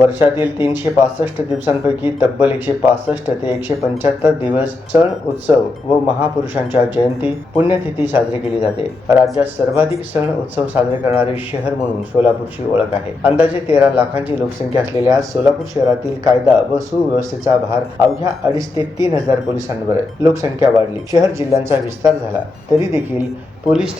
वर्षातील तीनशे पासष्ट दिवसांपैकी तब्बल एकशे पासष्ट ते एकशे पंच्याहत्तर दिवस सण उत्सव व महापुरुषांच्या जयंती पुण्यतिथी साजरी केली जाते. राज्यात सर्वाधिक सण उत्सव साजरे करणारे शहर म्हणून सोलापूरची ओळख आहे. अंदाजे तेरा लाखांची लोकसंख्या असलेल्या सोलापूर शहरातील कायदा व सुव्यवस्थेचा भार अवघ्या अडीच ते तीन हजार पोलिसांवर आहे. लोकसंख्या वाढली. शहर जिल्ह्यांचा विस्तार झाला. तरी देखील पोलीस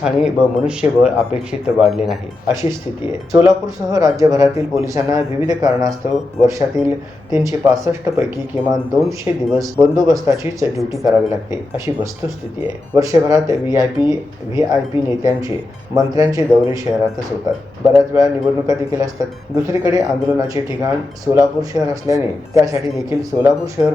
ठाणे व मनुष्यबळ अपेक्षित वाढले नाही अशी स्थिती आहे. सोलापूरसह राज्यभरातील पोलिसांना विविध कारणास्तव वर्षातील तीनशे पासष्ट पैकी किमान दोनशे दिवस बंदोबस्ताचीच ड्युटी करावी लागते अशी वस्तुस्थिती आहे. वर्षभरात V I P V I P नेत्यांचे मंत्र्यांचे दौरे शहरातच होतात बऱ्याच वेळा निवडणुका देखील असतात. दुसरीकडे आंदोलनाचे ठिकाण सोलापूर शहर असल्याने त्यासाठी देखील सोलापूर शहर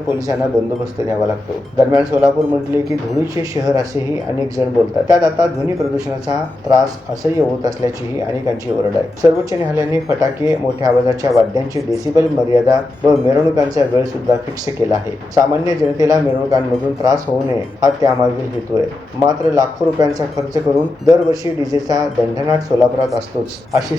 पोलिसांना बंदोबस्त द्यावा लागतो. दरम्यान सोलापूर म्हटले की धुळीचे शहर असेही अनेक जण बोलतात. त्यात आता ध्वनी प्रदूषणाचा त्रास असह्य होत असल्याचीही अनेकांची ओरड आहे. सर्वोच्च न्यायालयाने फटाके मोठ्या आवाजाच्या वाद्यांची डेसिबल मर्यादा व मिरवणुकांचा वेळ सुद्धा फिक्स केला आहे. सामान्य जनतेला मिरवणुकांमधून त्रास होऊ नये हा त्यामागील हेतू आहे. मात्र लाखो रुपयांचा खर्च करून दरवर्षी डीजेचा दंडनाट सोलापुरात असतोच अशी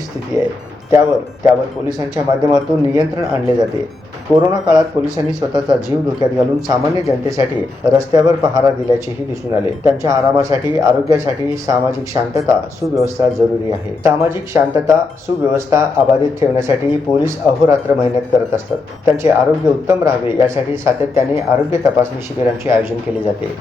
स्थिती आहे. त्यावर त्यावर पोलिसांच्या माध्यमातून नियंत्रण आणले जाते. कोरोना काळात पोलिसांनी स्वतःचा जीव धोक्यात घालून सामान्य जनतेसाठी रस्त्यावर पहारा दिल्याचेही दिसून आले. त्यांच्या आरामासाठी आरोग्यासाठी सामाजिक शांतता सुव्यवस्था जरुरी आहे. सामाजिक शांतता सुव्यवस्था अबाधित ठेवण्यासाठी पोलीस अहोरात्र मेहनत करत असतात. त्यांचे आरोग्य उत्तम राहावे यासाठी सातत्याने आरोग्य तपासणी शिबिरांचे आयोजन केले जाते.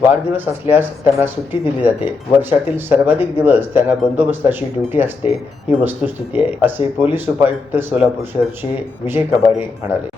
वाढदिवस असल्यास त्यांना सुट्टी दिली जाते. वर्षातील सर्वाधिक दिवस त्यांना बंदोबस्ताची ड्युटी असते ही वस्तुस्थिती आहे असे पोलीस उपायुक्त सोलापूर शहरचे विजय कबाडे म्हणाले.